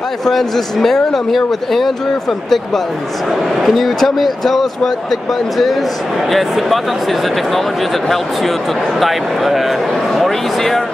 Hi friends, this is Marin. I'm here with Andrew from Thick Buttons. Can you tell me, tell us what Thick Buttons is? Yes, Thick Buttons is a technology that helps you to type uh, more easier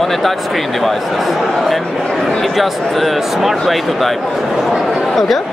on a touchscreen devices, and it's just a smart way to type. Okay.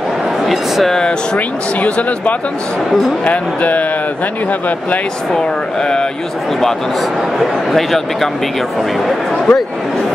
It uh, shrinks userless buttons, mm -hmm. and uh, then you have a place for uh, useful buttons. They just become bigger for you. Great.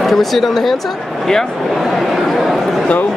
Can we see it on the handset? Yeah. Oh,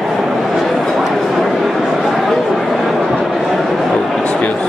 excuse.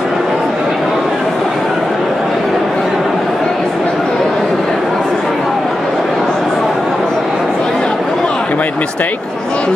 You made mistake,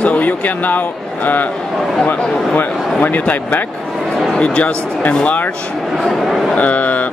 so you can now, uh, when you type back, it just enlarge uh,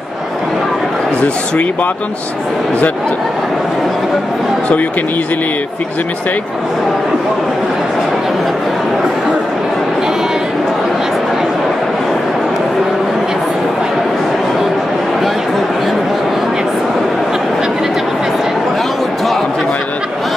the three buttons that so you can easily fix the mistake.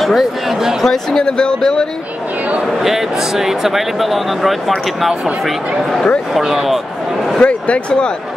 Great. Pricing and availability? Yeah, it's uh, it's available on Android market now for free. Great. For download. Great. Thanks a lot.